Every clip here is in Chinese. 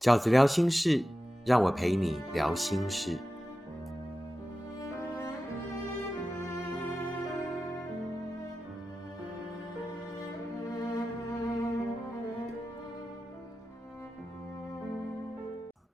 饺子聊心事，让我陪你聊心事。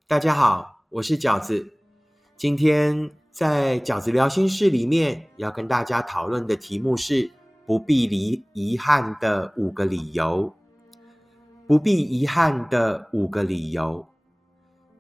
大家好，我是饺子。今天在饺子聊心事里面，要跟大家讨论的题目是不必离遗憾的五个理由。不必遗憾的五个理由。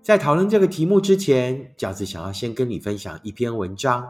在讨论这个题目之前，饺子想要先跟你分享一篇文章。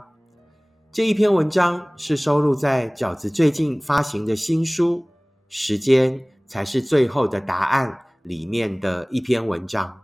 这一篇文章是收录在饺子最近发行的新书《时间才是最后的答案》里面的一篇文章。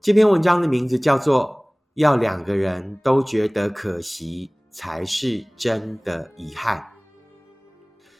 这篇文章的名字叫做《要两个人都觉得可惜才是真的遗憾》。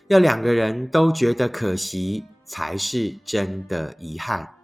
要两个人都觉得可惜。才是真的遗憾。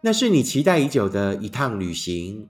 那是你期待已久的一趟旅行，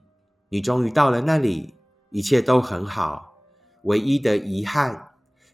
你终于到了那里，一切都很好。唯一的遗憾，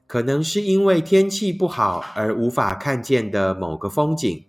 可能是因为天气不好而无法看见的某个风景，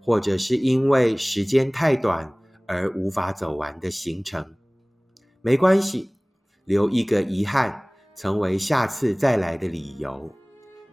或者是因为时间太短而无法走完的行程。没关系，留一个遗憾，成为下次再来的理由。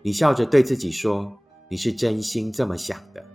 你笑着对自己说。你是真心这么想的，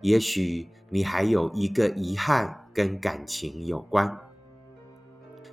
也许你还有一个遗憾跟感情有关，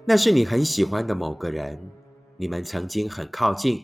那是你很喜欢的某个人，你们曾经很靠近，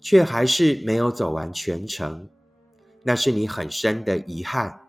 却还是没有走完全程，那是你很深的遗憾。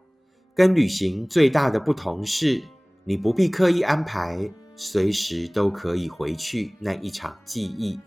跟旅行最大的不同是，你不必刻意安排，随时都可以回去那一场记忆。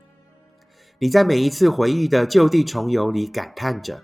你在每一次回忆的就地重游里感叹着。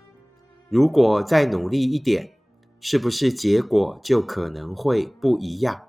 如果再努力一点，是不是结果就可能会不一样？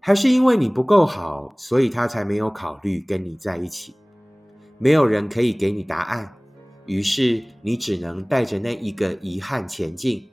还是因为你不够好，所以他才没有考虑跟你在一起？没有人可以给你答案，于是你只能带着那一个遗憾前进，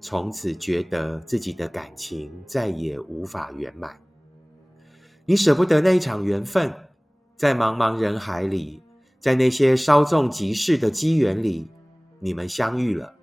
从此觉得自己的感情再也无法圆满。你舍不得那一场缘分，在茫茫人海里，在那些稍纵即逝的机缘里。你们相遇了，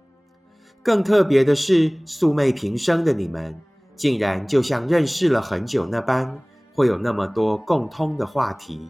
更特别的是，素昧平生的你们，竟然就像认识了很久那般，会有那么多共通的话题。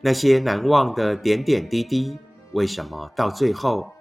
那些难忘的点点滴滴，为什么到最后，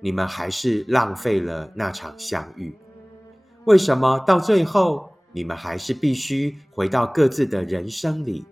你们还是浪费了那场相遇？为什么到最后，你们还是必须回到各自的人生里？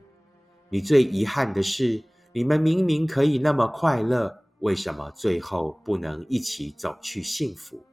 你最遗憾的是，你们明明可以那么快乐。为什么最后不能一起走去幸福？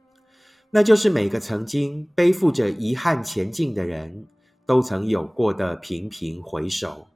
那就是每个曾经背负着遗憾前进的人都曾有过的频频回首，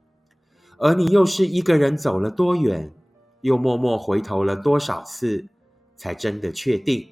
而你又是一个人走了多远，又默默回头了多少次，才真的确定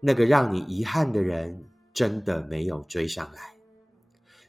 那个让你遗憾的人真的没有追上来，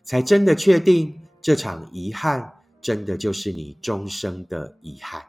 才真的确定这场遗憾真的就是你终生的遗憾。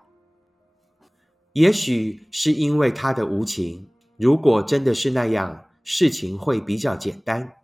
也许是因为他的无情，如果真的是那样，事情会比较简单。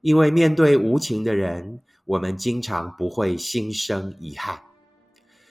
因为面对无情的人，我们经常不会心生遗憾。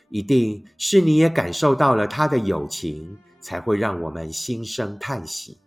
一定是你也感受到了他的友情，才会让我们心生叹息。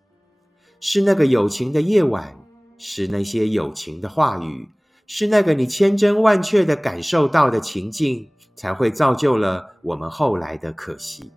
是那个友情的夜晚，是那些友情的话语，是那个你千真万确的感受到的情境，才会造就了我们后来的可惜。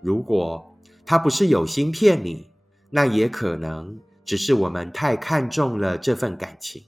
如果他不是有心骗你，那也可能只是我们太看重了这份感情。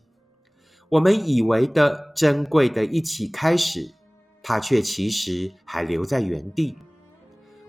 我们以为的珍贵的一起开始，他却其实还留在原地。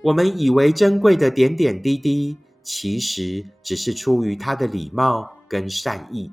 我们以为珍贵的点点滴滴，其实只是出于他的礼貌跟善意。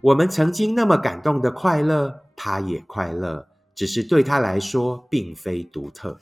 我们曾经那么感动的快乐，他也快乐，只是对他来说并非独特。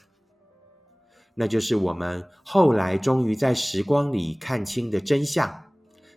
那就是我们后来终于在时光里看清的真相。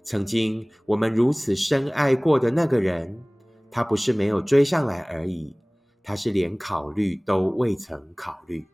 曾经我们如此深爱过的那个人，他不是没有追上来而已，他是连考虑都未曾考虑。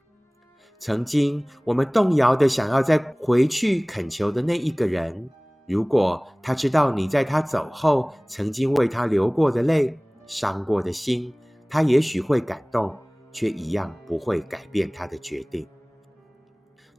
曾经我们动摇的想要再回去恳求的那一个人，如果他知道你在他走后曾经为他流过的泪、伤过的心，他也许会感动，却一样不会改变他的决定。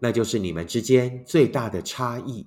那就是你们之间最大的差异。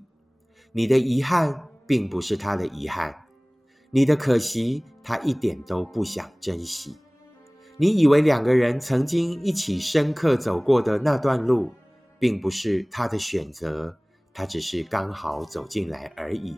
你的遗憾并不是他的遗憾，你的可惜他一点都不想珍惜。你以为两个人曾经一起深刻走过的那段路，并不是他的选择，他只是刚好走进来而已。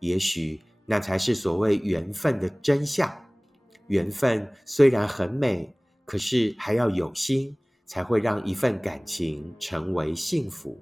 也许那才是所谓缘分的真相。缘分虽然很美，可是还要有心，才会让一份感情成为幸福。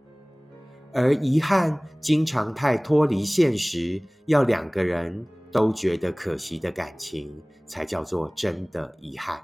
而遗憾经常太脱离现实，要两个人都觉得可惜的感情，才叫做真的遗憾。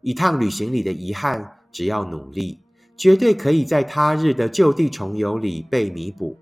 一趟旅行里的遗憾，只要努力，绝对可以在他日的就地重游里被弥补。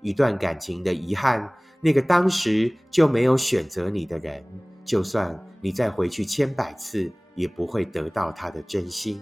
一段感情的遗憾，那个当时就没有选择你的人，就算你再回去千百次，也不会得到他的真心。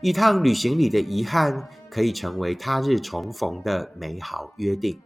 一趟旅行里的遗憾，可以成为他日重逢的美好约定；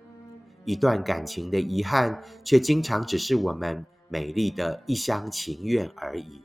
一段感情的遗憾，却经常只是我们美丽的一厢情愿而已。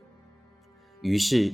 于是，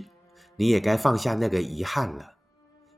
你也该放下那个遗憾了。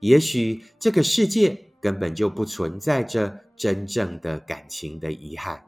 也许这个世界根本就不存在着真正的感情的遗憾，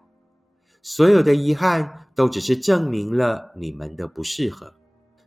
所有的遗憾都只是证明了你们的不适合。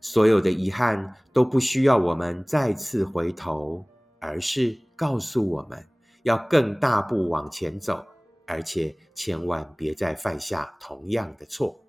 所有的遗憾都不需要我们再次回头，而是告诉我们要更大步往前走，而且千万别再犯下同样的错。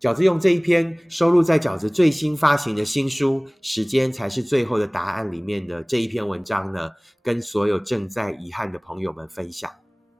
饺子用这一篇收录在饺子最新发行的新书《时间才是最后的答案》里面的这一篇文章呢，跟所有正在遗憾的朋友们分享。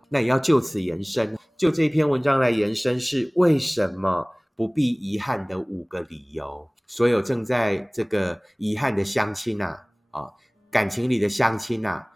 那也要就此延伸，就这篇文章来延伸，是为什么不必遗憾的五个理由。所有正在这个遗憾的相亲呐，啊，感情里的相亲呐，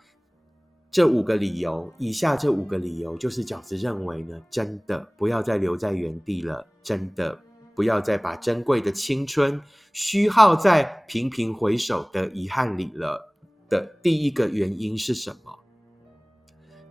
这五个理由，以下这五个理由，就是饺子认为呢，真的不要再留在原地了，真的不要再把珍贵的青春虚耗在频频回首的遗憾里了。的第一个原因是什么？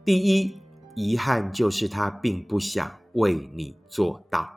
第一，遗憾就是他并不想为你做到。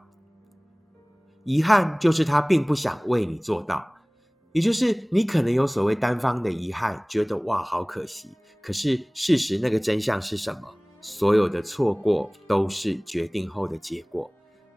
遗憾就是他并不想为你做到，也就是你可能有所谓单方的遗憾，觉得哇好可惜。可是事实那个真相是什么？所有的错过都是决定后的结果。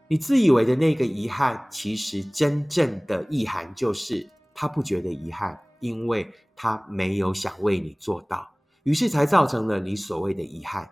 你自以为的那个遗憾，其实真正的意涵就是他不觉得遗憾，因为他没有想为你做到，于是才造成了你所谓的遗憾。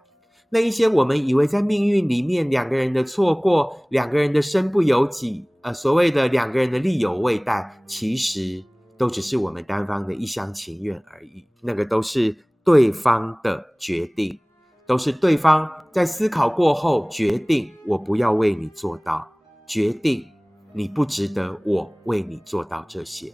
那一些我们以为在命运里面两个人的错过，两个人的身不由己。呃，所谓的两个人的力有未逮，其实都只是我们单方的一厢情愿而已。那个都是对方的决定，都是对方在思考过后决定，我不要为你做到，决定你不值得我为你做到这些，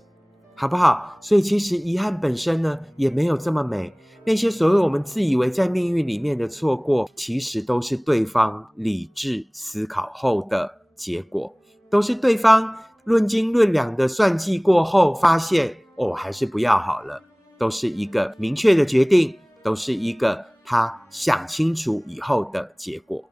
好不好？所以其实遗憾本身呢，也没有这么美。那些所谓我们自以为在命运里面的错过，其实都是对方理智思考后的结果。都是对方论斤论两的算计过后，发现哦，还是不要好了。都是一个明确的决定，都是一个他想清楚以后的结果。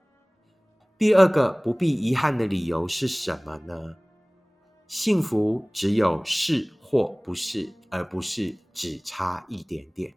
第二个不必遗憾的理由是什么呢？幸福只有是或不是，而不是只差一点点。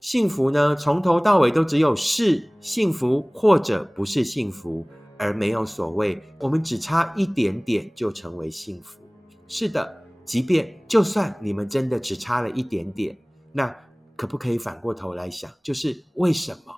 幸福呢，从头到尾都只有是幸福或者不是幸福。而没有所谓，我们只差一点点就成为幸福。是的，即便就算你们真的只差了一点点，那可不可以反过头来想，就是为什么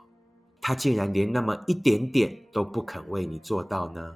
他竟然连那么一点点都不肯为你做到呢？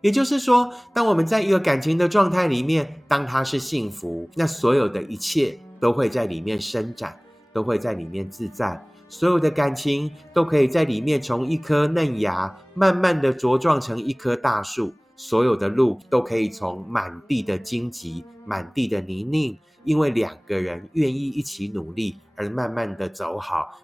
也就是说，当我们在一个感情的状态里面，当它是幸福，那所有的一切都会在里面伸展，都会在里面自在。所有的感情都可以在里面，从一颗嫩芽慢慢的茁壮成一棵大树。所有的路都可以从满地的荆棘、满地的泥泞，因为两个人愿意一起努力，而慢慢的走好，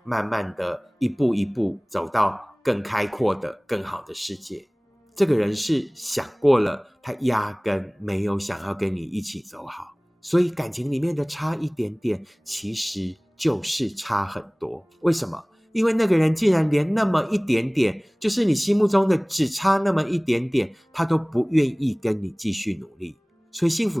慢慢的一步一步走到更开阔的、更好的世界。这个人是想过了，他压根没有想要跟你一起走好，所以感情里面的差一点点，其实。就是差很多，为什么？因为那个人竟然连那么一点点，就是你心目中的只差那么一点点，他都不愿意跟你继续努力。所以幸福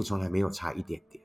从来没有差一点点，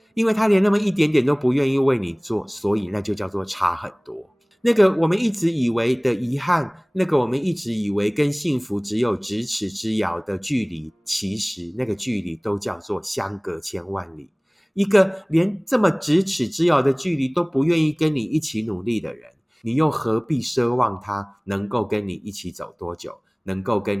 因为他连那么一点点都不愿意为你做，所以那就叫做差很多。那个我们一直以为的遗憾，那个我们一直以为跟幸福只有咫尺之遥的距离，其实那个距离都叫做相隔千万里。一个连这么咫尺之遥的距离都不愿意跟你一起努力的人，你又何必奢望他能够跟你一起走多久，能够跟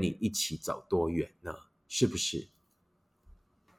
你一起走多远呢？是不是？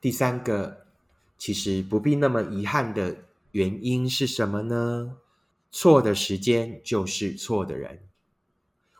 第三个，其实不必那么遗憾的原因是什么呢？错的时间就是错的人。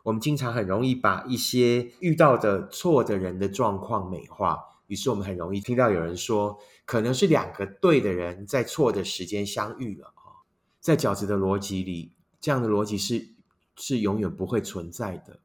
我们经常很容易把一些遇到的错的人的状况美化，于是我们很容易听到有人说，可能是两个对的人在错的时间相遇了啊。在饺子的逻辑里，这样的逻辑是是永远不会存在的。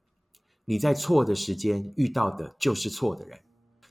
你在错的时间遇到的就是错的人。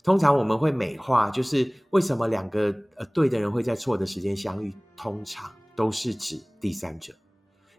通常我们会美化，就是为什么两个呃对的人会在错的时间相遇？通常都是指第三者。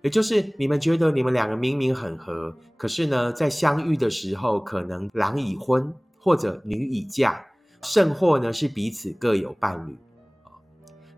也就是你们觉得你们两个明明很合，可是呢，在相遇的时候，可能郎已婚或者女已嫁，甚或呢是彼此各有伴侣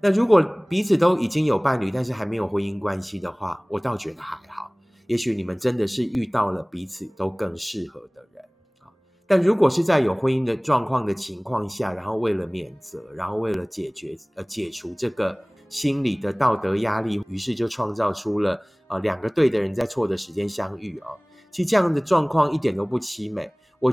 那如果彼此都已经有伴侣，但是还没有婚姻关系的话，我倒觉得还好。也许你们真的是遇到了彼此都更适合的人啊。但如果是在有婚姻的状况的情况下，然后为了免责，然后为了解决呃解除这个心理的道德压力，于是就创造出了。啊，两个对的人在错的时间相遇啊，其实这样的状况一点都不凄美。我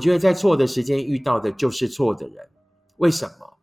觉得在错的时间遇到的就是错的人，为什么？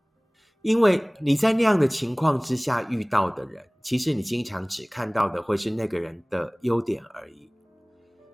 因为你在那样的情况之下遇到的人，其实你经常只看到的会是那个人的优点而已，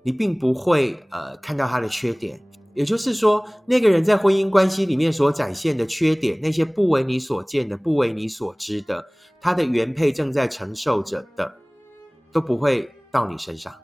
你并不会呃看到他的缺点。也就是说，那个人在婚姻关系里面所展现的缺点，那些不为你所见的、不为你所知的，他的原配正在承受着的。都不会到你身上，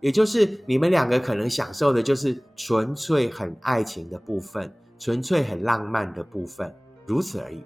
也就是你们两个可能享受的就是纯粹很爱情的部分，纯粹很浪漫的部分，如此而已。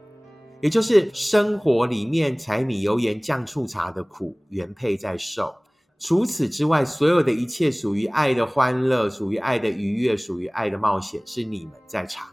也就是生活里面柴米油盐酱醋茶的苦，原配在受。除此之外，所有的一切属于爱的欢乐，属于爱的愉悦，属于爱的冒险，是你们在场，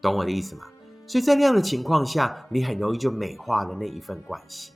懂我的意思吗？所以在那样的情况下，你很容易就美化了那一份关系。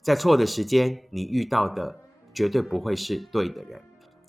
在错的时间，你遇到的绝对不会是对的人，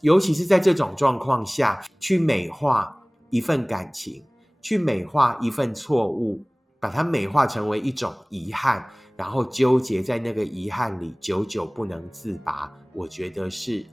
尤其是在这种状况下去美化一份感情，去美化一份错误，把它美化成为一种遗憾，然后纠结在那个遗憾里，久久不能自拔。我觉得是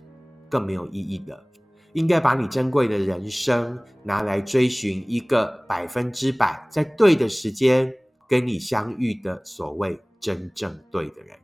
更没有意义的。应该把你珍贵的人生拿来追寻一个百分之百在对的时间跟你相遇的所谓真正对的人。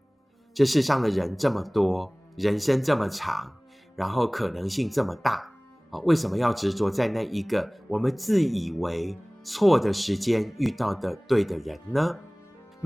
这世上的人这么多，人生这么长，然后可能性这么大，啊，为什么要执着在那一个我们自以为错的时间遇到的对的人呢？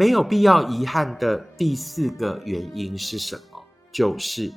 没有必要遗憾的第四个原因是什么？就是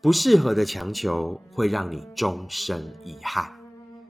不适合的强求会让你终生遗憾。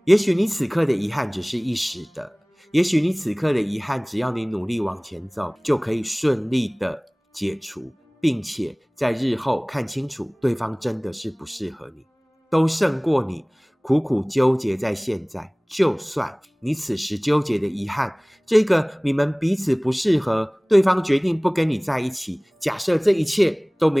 也许你此刻的遗憾只是一时的，也许你此刻的遗憾，只要你努力往前走，就可以顺利的解除。并且在日后看清楚对方真的是不适合你，都胜过你苦苦纠结在现在。就算你此时纠结的遗憾，这个你们彼此不适合，对方决定不跟你在一起。假设这一切都没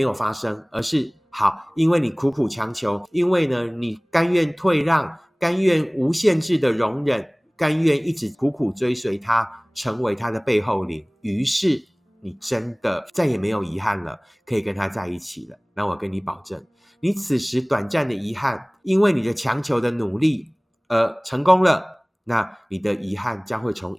有发生，而是好，因为你苦苦强求，因为呢你甘愿退让，甘愿无限制的容忍，甘愿一直苦苦追随他，成为他的背后灵。于是。你真的再也没有遗憾了，可以跟他在一起了。那我跟你保证，你此时短暂的遗憾，因为你的强求的努力而成功了，那你的遗憾将会从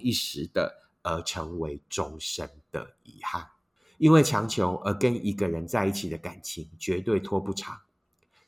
一时的而成为终身的遗憾。因为强求而跟一个人在一起的感情绝对拖不长，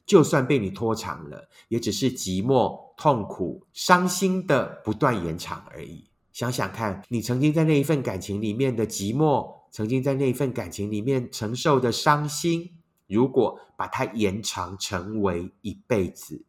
就算被你拖长了，也只是寂寞、痛苦、伤心的不断延长而已。想想看，你曾经在那一份感情里面的寂寞。曾经在那一份感情里面承受的伤心，如果把它延长成为一辈子，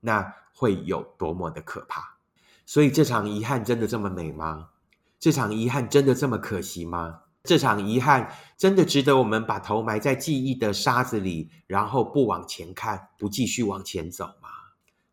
那会有多么的可怕？所以这场遗憾真的这么美吗？这场遗憾真的这么可惜吗？这场遗憾真的值得我们把头埋在记忆的沙子里，然后不往前看，不继续往前走吗？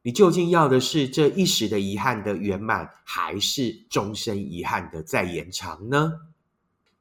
你究竟要的是这一时的遗憾的圆满，还是终身遗憾的再延长呢？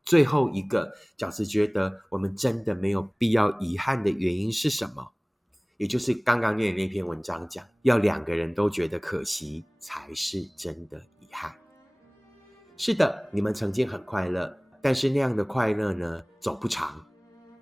最后一个饺子觉得我们真的没有必要遗憾的原因是什么？也就是刚刚念的那篇文章讲，要两个人都觉得可惜，才是真的遗憾。是的，你们曾经很快乐，但是那样的快乐呢，走不长。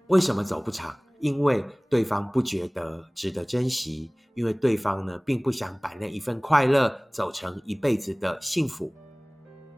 为什么走不长？因为对方不觉得值得珍惜，因为对方呢，并不想把那一份快乐走成一辈子的幸福。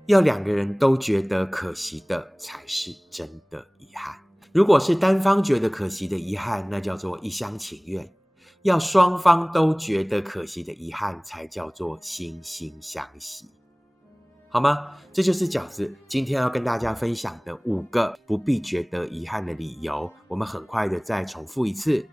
要两个人都觉得可惜的，才是真的遗憾。如果是单方觉得可惜的遗憾，那叫做一厢情愿。要双方都觉得可惜的遗憾，才叫做惺惺相惜，好吗？这就是饺子今天要跟大家分享的五个不必觉得遗憾的理由。我们很快的再重复一次。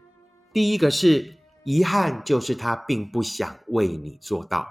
第一个是遗憾，就是他并不想为你做到；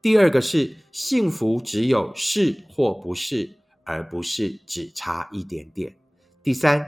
第二个是幸福只有是或不是，而不是只差一点点；第三，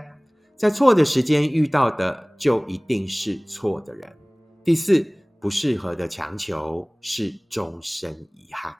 在错的时间遇到的，就一定是错的人。第四，不适合的强求是终身遗憾。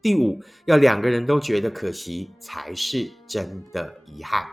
第五，要两个人都觉得可惜，才是真的遗憾。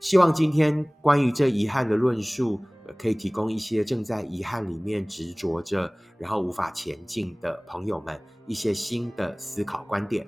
希望今天关于这遗憾的论述，可以提供一些正在遗憾里面执着着，然后无法前进的朋友们一些新的思考观点。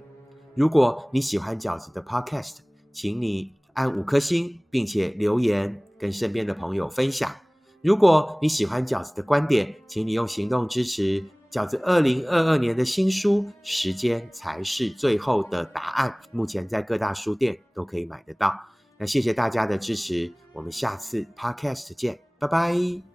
如果你喜欢饺子的 Podcast，请你按五颗星，并且留言跟身边的朋友分享。如果你喜欢饺子的观点，请你用行动支持饺子二零二二年的新书《时间才是最后的答案》，目前在各大书店都可以买得到。那谢谢大家的支持，我们下次 Podcast 见，拜拜。